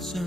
像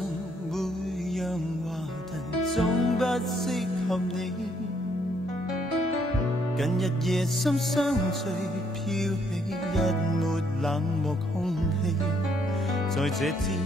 每样话题总不适合你。近日夜深相随，飘起一抹冷漠空气。在这天，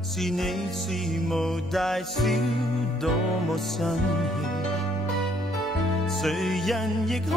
是你是无大小，多么生气。谁人亦可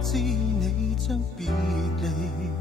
知你将别离。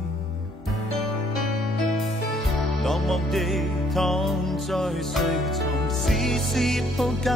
在睡床，丝丝抱紧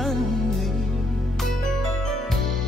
你，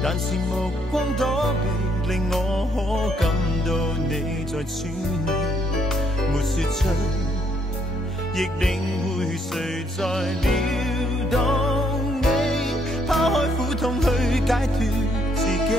但是目光躲避，令我可感到你在喘气，没说出，亦领会谁在撩动你，抛开苦痛去解脱自己，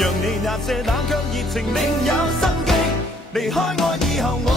让你那些冷却热情另有生机。离开我以后，我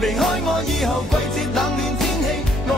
离开我以后，季节冷暖天气，我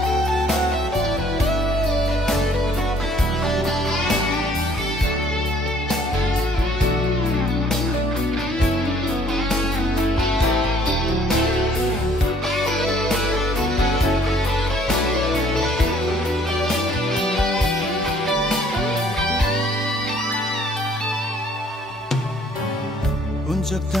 伴着，但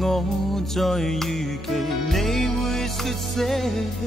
我在预期你會說捨棄。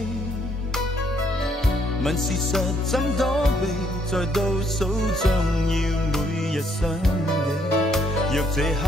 問事實怎躲避，在倒數將要每日想你。若這刻，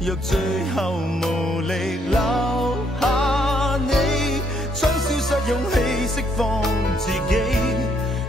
若最後無力留下你，將消失勇氣釋放自己。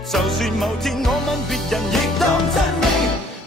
就算某天我吻別人，亦當真你。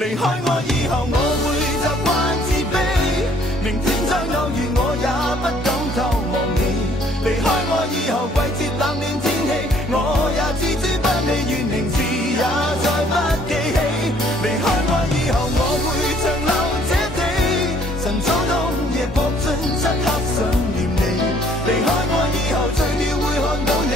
離開我以後，我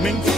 明天